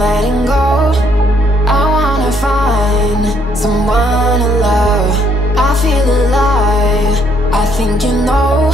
letting go. I wanna find someone to love. I feel alive. I think you know.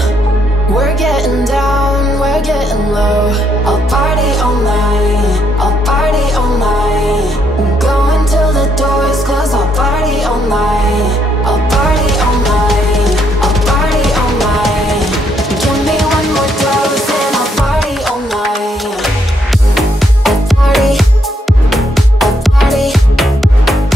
We're getting down, we're getting low.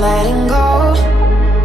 letting go.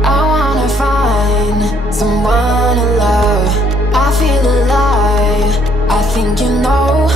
I wanna find someone to love. I feel alive. I think you know.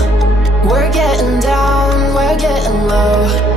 We're getting down, we're getting low.